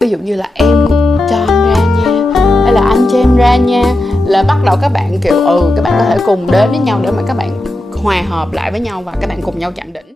ví dụ như là em cho anh ra nha hay là anh cho em ra nha là bắt đầu các bạn kiểu ừ các bạn có thể cùng đến với nhau để mà các bạn hòa hợp lại với nhau và các bạn cùng nhau chạm đỉnh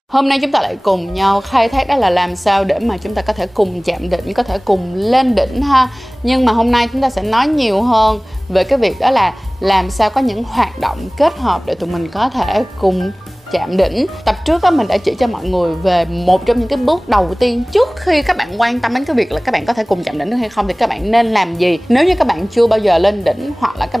Hôm nay chúng ta lại cùng nhau khai thác đó là làm sao để mà chúng ta có thể cùng chạm đỉnh, có thể cùng lên đỉnh ha. Nhưng mà hôm nay chúng ta sẽ nói nhiều hơn về cái việc đó là làm sao có những hoạt động kết hợp để tụi mình có thể cùng chạm đỉnh. Tập trước á, mình đã chỉ cho mọi người về một trong những cái bước đầu tiên trước khi các bạn quan tâm đến cái việc là các bạn có thể cùng chạm đỉnh được hay không, thì các bạn nên làm gì? Nếu như các bạn chưa bao giờ lên đỉnh hoặc là các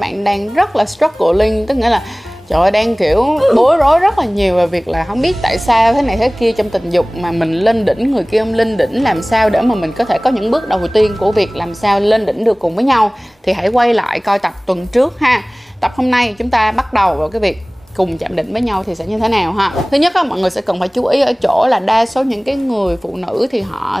bạn đang rất là struggling, tức nghĩa là, trời ơi, đang, kiểu, bối rối rất là nhiều về việc là không biết tại sao thế này thế kia trong tình dục mà mình lên đỉnh, người kia không lên đỉnh, làm sao để mà mình có thể có những bước đầu tiên của việc làm sao lên đỉnh được cùng với nhau? Thì hãy quay lại coi tập tuần trước ha. Tập hôm nay chúng ta bắt đầu vào cái việc cùng chạm đỉnh với nhau thì sẽ như thế nào ha? Thứ nhất á, mọi người sẽ cần phải chú ý ở chỗ là đa số những cái người phụ nữ thì họ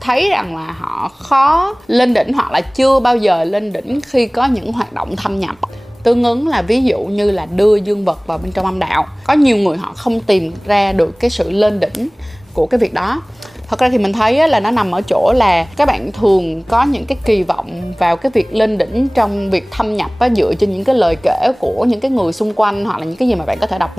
thấy rằng là họ khó lên đỉnh hoặc là chưa bao giờ lên đỉnh khi có những hoạt động thâm nhập. Tương ứng là ví dụ như là đưa dương vật vào bên trong âm đạo. Có nhiều người họ không tìm ra được cái sự lên đỉnh của cái việc đó thật ra thì mình thấy là nó nằm ở chỗ là các bạn thường có những cái kỳ vọng vào cái việc lên đỉnh trong việc thâm nhập á, dựa trên những cái lời kể của những cái người xung quanh hoặc là những cái gì mà bạn có thể đọc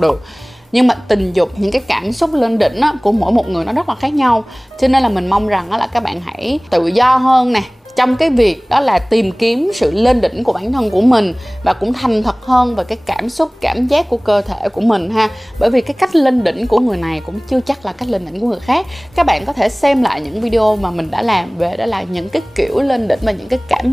được. Nhưng mà tình dục những cái cảm xúc lên đỉnh á, của mỗi một người nó rất là khác nhau. Cho nên là mình mong rằng á, là các bạn hãy tự do hơn nè trong cái việc đó là tìm kiếm sự lên đỉnh của bản thân của mình và cũng thành thật hơn về cái cảm xúc, cảm giác của cơ thể của mình ha. Bởi vì cái cách lên đỉnh của người này cũng chưa chắc là cách lên đỉnh của người khác. Các bạn có thể xem lại những video mà mình đã làm về đó là những cái kiểu lên đỉnh và những cái cảm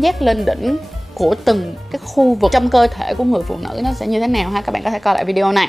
giác lên đỉnh của từng cái khu vực trong cơ thể của người phụ nữ nó sẽ như thế nào ha. Các bạn có thể coi lại video này.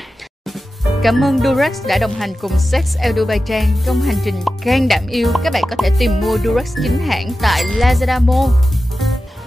Cảm ơn Durex đã đồng hành cùng Sex El Bay Trang trong hành trình gan đảm yêu. Các bạn có thể tìm mua Durex chính hãng tại Lazada Mall.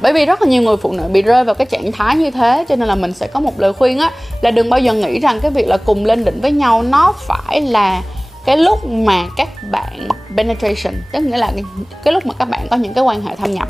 bởi vì rất là nhiều người phụ nữ bị rơi vào cái trạng thái như thế cho nên là mình sẽ có một lời khuyên á là đừng bao giờ nghĩ rằng cái việc là cùng lên đỉnh với nhau nó phải là cái lúc mà các bạn penetration tức nghĩa là cái, cái lúc mà các bạn có những cái quan hệ thâm nhập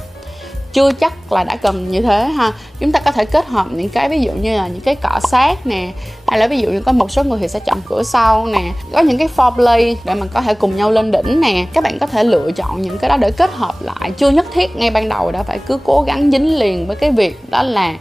chưa chắc là đã cần như thế ha. Chúng ta có thể kết hợp những cái ví dụ như là những cái cọ sát nè, hay là ví dụ như có một số người thì sẽ chọn cửa sau nè. Có những cái foreplay để mình có thể cùng nhau lên đỉnh nè. Các bạn có thể lựa chọn những cái đó để kết hợp lại. Chưa nhất thiết ngay ban đầu đã phải cứ cố gắng dính liền với cái việc đó là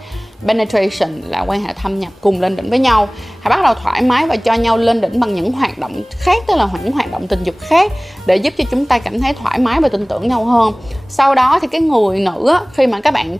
penetration là quan hệ thâm nhập cùng lên đỉnh với nhau. Hãy bắt đầu thoải mái và cho nhau lên đỉnh bằng những hoạt động khác tức là những hoạt động tình dục khác để giúp cho chúng ta cảm thấy thoải mái và tin tưởng nhau hơn. Sau đó thì cái người nữ á, khi mà các bạn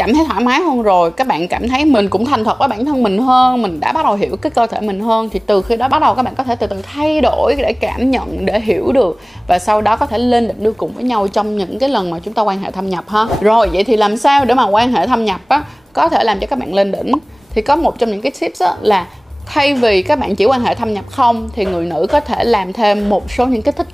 cảm thấy thoải mái hơn rồi các bạn cảm thấy mình cũng thành thật với bản thân mình hơn mình đã bắt đầu hiểu cái cơ thể mình hơn thì từ khi đó bắt đầu các bạn có thể từ từ thay đổi để cảm nhận để hiểu được. Và sau đó có thể lên đỉnh đưa cùng với nhau trong những cái lần mà chúng ta quan hệ thâm nhập ha. Rồi vậy thì làm sao để mà quan hệ thâm nhập á? Có thể làm cho các bạn lên đỉnh. Thì có một trong những cái tips á, là thay vì các bạn chỉ quan hệ thâm nhập không thì người nữ có thể làm thêm một số những kích thích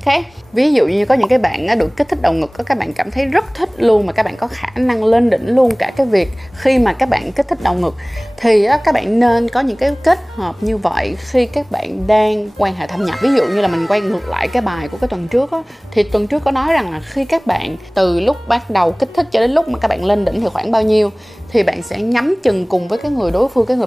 khác ví dụ như có những cái bạn được kích thích đầu ngực các bạn cảm thấy rất thích luôn mà các bạn có khả năng lên đỉnh luôn cả cái việc khi mà các bạn kích thích đầu ngực thì các bạn nên có những cái kết hợp như vậy khi các bạn đang quan hệ thâm nhập ví dụ như là mình quay ngược lại cái bài của cái tuần trước á, thì tuần trước có nói rằng là khi các bạn từ lúc bắt đầu kích thích cho đến lúc mà các bạn lên đỉnh thì khoảng bao nhiêu thì bạn sẽ nhắm chừng cùng với cái người đối phương cái người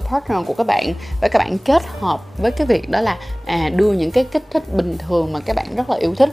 partner của các bạn và các bạn kết hợp với cái việc đó là à đưa những cái kích thích bình thường mà các bạn rất là yêu thích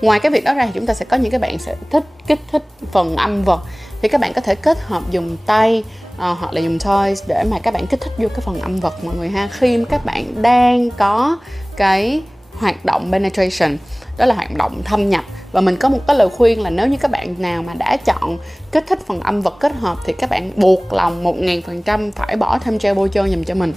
ngoài cái việc đó ra thì chúng ta sẽ có những cái bạn sẽ thích kích thích phần âm vật. Thì các bạn có thể kết hợp dùng tay uh, hoặc là dùng toys để mà các bạn kích thích vô cái phần âm vật mọi người ha. Khi các bạn đang có cái hoạt động penetration đó là hoạt động thâm nhập. Và mình có một cái lời khuyên là nếu như các bạn nào mà đã chọn kích thích phần âm vật kết hợp thì các bạn buộc lòng một ngàn phần trăm phải bỏ thêm gel bôi trơn dùm cho mình.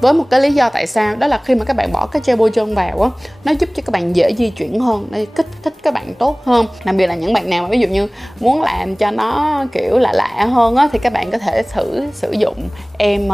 Với một cái lý do tại sao đó là khi mà các bạn bỏ cái gel bôi trơn vào á nó giúp cho các bạn dễ di chuyển hơn nó kích thích các bạn tốt hơn. Đặc biệt là những bạn nào mà ví dụ như muốn làm cho nó kiểu lạ lạ hơn á thì các bạn có thể thử sử dụng em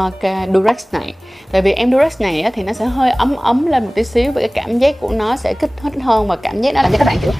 Durex này. Tại vì em Durex này á, thì nó sẽ hơi ấm ấm lên một tí xíu và cái cảm giác của nó sẽ kích thích hơn và cảm giác nó làm cho các bạn, kiểu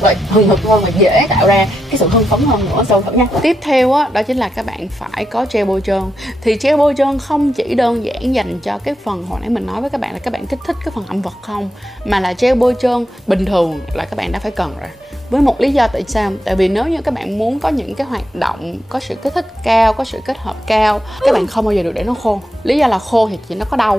vậy hừng hực hơn và dễ tạo ra cái sự hưng phấn hơn nữa, sâu thử nha tiếp theo á, đó chính là các bạn phải có gel bôi trơn. Thì gel bôi trơn không chỉ đơn giản dành cho cái phần hồi nãy mình nói với các bạn là các bạn kích thích cái phần âm vật không, mà là gel bôi trơn bình thường là các bạn đã phải cần rồi. Với một lý do tại sao? Tại vì nếu như các bạn muốn có những cái hoạt động có sự kích thích cao, có sự kết hợp cao, các bạn không bao giờ được để nó khô. Lý do là khô thì chỉ nó có đau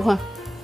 thôi.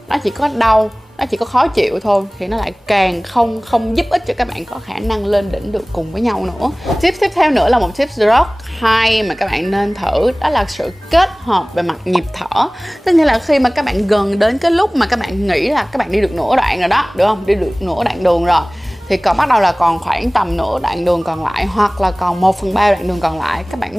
Nó chỉ có đau nó chỉ có khó chịu thôi, thì nó lại càng không không giúp ích cho các bạn có khả năng lên đỉnh được cùng với nhau nữa. Tip tiếp theo nữa là một tip rất hay mà các bạn nên thử, đó là sự kết hợp về mặt nhịp thở. Tức nghĩa là khi mà các bạn gần đến cái lúc mà các bạn nghĩ là các bạn đi được nửa đoạn rồi đó, được không? Đi được nửa đoạn đường rồi thì còn bắt đầu là còn khoảng tầm nửa đoạn đường còn lại, hoặc là còn 1 phần ba đoạn đường còn lại, các bạn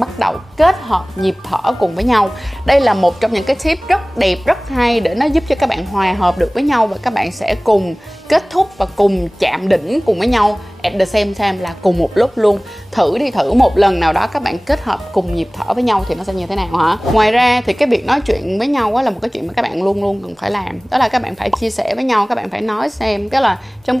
bắt đầu kết hợp nhịp thở cùng với nhau. Đây là một trong những cái tip rất đẹp, rất hay để nó giúp cho các bạn hòa hợp được với nhau và các bạn sẽ cùng kết thúc và cùng chạm đỉnh cùng với nhau at the same time là cùng một lúc luôn. Thử đi, thử một lần nào đó các bạn kết hợp cùng nhịp thở với nhau thì nó sẽ như thế nào hả? Ngoài ra thì cái việc nói chuyện với nhau là một cái chuyện mà các bạn luôn luôn cần phải làm. Đó là các bạn phải chia sẻ với nhau, các bạn phải nói xem. Cái là trong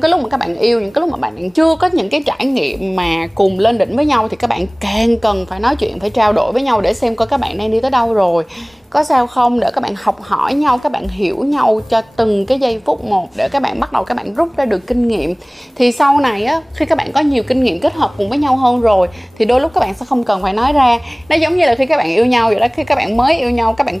cái lúc mà các bạn yêu, những cái lúc mà bạn chưa có những cái trải nghiệm mà cùng lên đỉnh với nhau thì các bạn càng cần phải nói chuyện, phải trao đổi với nhau để xem coi các bạn đang đi tới đâu rồi có sao không để các bạn học hỏi nhau các bạn hiểu nhau cho từng cái giây phút một để các bạn bắt đầu các bạn rút ra được kinh nghiệm thì sau này á khi các bạn có nhiều kinh nghiệm kết hợp cùng với nhau hơn rồi thì đôi lúc các bạn sẽ không cần phải nói ra nó giống như là khi các bạn yêu nhau vậy đó khi các bạn mới yêu nhau các bạn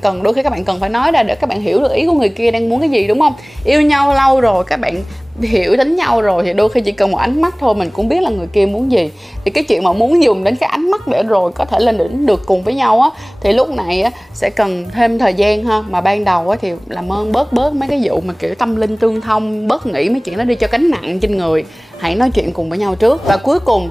cần đôi khi các bạn cần phải nói ra để các bạn hiểu được ý của người kia đang muốn cái gì đúng không yêu nhau lâu rồi các bạn hiểu đánh nhau rồi thì đôi khi chỉ cần một ánh mắt thôi, mình cũng biết là người kia muốn gì. Thì cái chuyện mà muốn dùng đến cái ánh mắt để rồi có thể lên đỉnh được cùng với nhau á, thì lúc này á, sẽ cần thêm thời gian ha. Mà ban đầu á thì làm ơn bớt bớt mấy cái vụ mà kiểu tâm linh tương thông, bớt nghĩ mấy chuyện đó đi cho cánh nặng trên người. Hãy nói chuyện cùng với nhau trước. Và cuối cùng,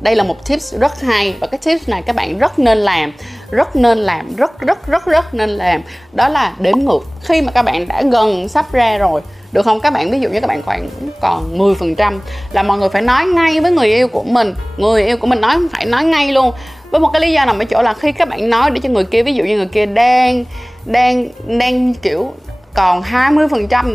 đây là một tips rất hay. Và cái tips này các bạn rất nên làm, rất nên làm, rất rất rất rất nên làm. Đó là đếm ngược. Khi mà các bạn đã gần sắp ra rồi được không? Các bạn, ví dụ như các bạn khoảng còn 10 phần trăm là mọi người phải nói ngay với người yêu của mình. Người yêu của mình nói, phải nói ngay luôn. Với một cái lý do nằm ở chỗ là khi các bạn nói để cho người kia, ví dụ như người kia đang đang đang kiểu còn 20%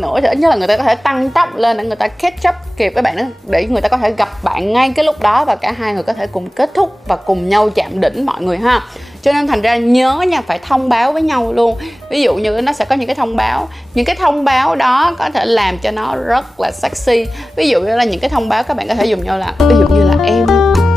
nữa thì ít nhất là người ta có thể tăng tốc lên để người ta catch up kịp với bạn đó, để người ta có thể gặp bạn ngay cái lúc đó và cả hai người có thể cùng kết thúc và cùng nhau chạm đỉnh mọi người ha cho nên thành ra nhớ nha, phải thông báo với nhau luôn. Ví dụ như nó sẽ có những cái thông báo. Những cái thông báo đó có thể làm cho nó rất là sexy. Ví dụ như là những cái thông báo các bạn có thể dùng nhau là, ví dụ như là em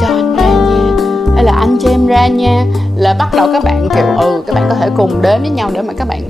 cho anh ra nha, hay là anh cho em ra nha, là bắt đầu các bạn kiểu ừ các bạn có thể cùng đến với nhau để mà các bạn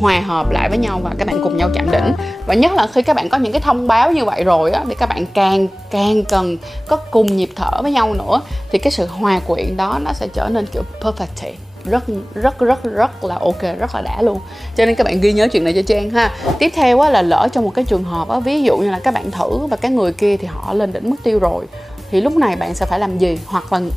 hòa hợp lại với nhau và các bạn cùng nhau chạm đỉnh. Và nhất là khi các bạn có những cái thông báo như vậy rồi á, thì các bạn càng càng cần có cùng nhịp thở với nhau nữa, thì cái sự hòa quyện đó nó sẽ trở nên kiểu perfect rất rất rất rất là ok, rất là đã luôn. Cho nên các bạn ghi nhớ chuyện này cho trang ha. Tiếp theo á, là lỡ trong một cái trường hợp á, ví dụ như là các bạn thử và cái người kia thì họ lên đỉnh mức tiêu rồi, thì lúc này bạn sẽ phải làm gì? Hoặc là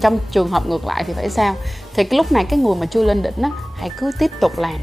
trong trường hợp ngược lại thì phải sao? Thì cái lúc này cái người mà chưa lên đỉnh á, hãy cứ tiếp tục làm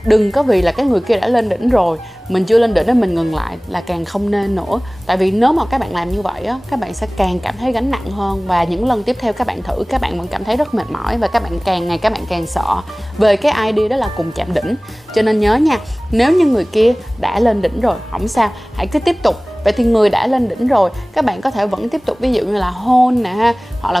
đừng có vì là cái người kia đã lên đỉnh rồi, mình chưa lên đỉnh nên mình ngừng lại là càng không nên nữa. Tại vì nếu mà các bạn làm như vậy á, các bạn sẽ càng cảm thấy gánh nặng hơn. Và những lần tiếp theo các bạn thử, các bạn vẫn cảm thấy rất mệt mỏi và các bạn càng ngày các bạn càng sợ. Về cái idea đó là cùng chạm đỉnh. Cho nên nhớ nha, nếu như người kia đã lên đỉnh rồi, không sao. Hãy cứ tiếp tục vậy thì người đã lên đỉnh rồi, các bạn có thể vẫn tiếp tục, ví dụ như là hôn nè ha, hoặc là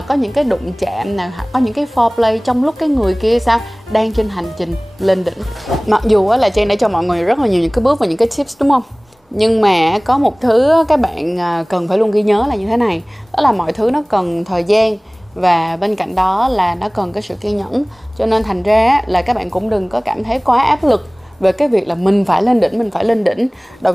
có những cái đụng chạm nè, hoặc có những cái foreplay trong lúc cái người kia sao, đang trên hành trình lên đỉnh. Mặc dù là trang đã cho mọi người rất là nhiều những cái bước và những cái tips, đúng không? Nhưng mà có một thứ các bạn à, cần phải luôn ghi nhớ là như thế này. Đó là mọi thứ nó cần thời gian và bên cạnh đó là nó cần cái sự kiên nhẫn. Cho nên thành ra là các bạn cũng đừng có cảm thấy quá áp lực về cái việc là mình phải lên đỉnh, mình phải lên đỉnh, đầu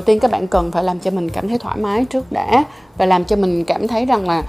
tiên các bạn cần phải làm cho mình cảm thấy thoải mái trước đã và làm cho mình cảm thấy rằng là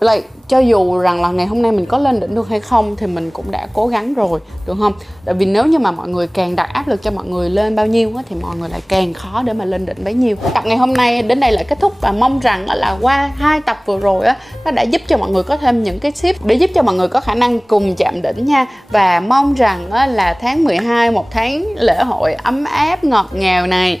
lại cho dù rằng là ngày hôm nay mình có lên đỉnh được hay không thì mình cũng đã cố gắng rồi được không? Tại vì nếu như mà mọi người càng đặt áp lực cho mọi người lên bao nhiêu thì mọi người lại càng khó để mà lên đỉnh bấy nhiêu. Tập ngày hôm nay đến đây là kết thúc và mong rằng là qua hai tập vừa rồi á, nó đã giúp cho mọi người có thêm những cái tip để giúp cho mọi người có khả năng cùng chạm đỉnh nha. Và mong rằng là tháng 12 một tháng lễ hội ấm áp, ngọt ngào này,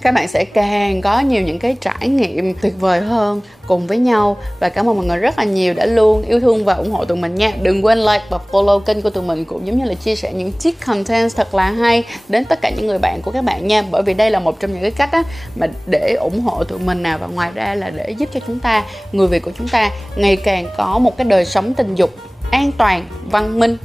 các bạn sẽ càng có nhiều những cái trải nghiệm tuyệt vời hơn cùng với nhau. Và cảm ơn mọi người rất là nhiều đã luôn yêu thương và ủng hộ tụi mình nha. Đừng quên like và follow kênh của tụi mình cũng giống như là chia sẻ những chiếc content thật là hay đến tất cả những người bạn của các bạn nha. Bởi vì đây là một trong những cái cách á, mà để ủng hộ tụi mình nào và ngoài ra là để giúp cho chúng ta người việt của chúng ta ngày càng có một cái đời sống tình dục an toàn văn minh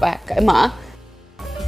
và cởi mở.